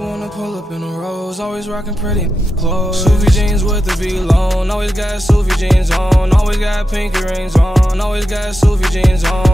wanna pull up in a rose, always rocking pretty clothes. Ksubi jeans with the Vlone, always got Ksubi jeans on, always got pinky rings on, always got Ksubi jeans on.